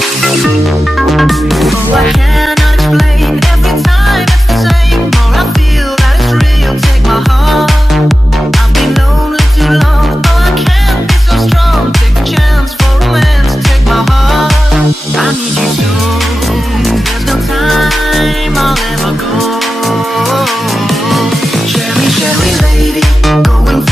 Oh, I can't.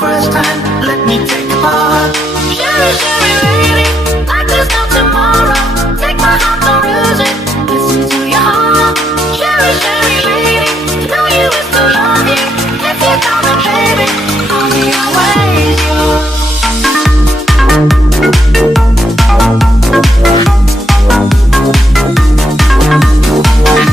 first time. Let me take a part. Share, share, lady. Like there's no tomorrow.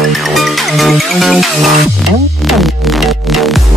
Thank you.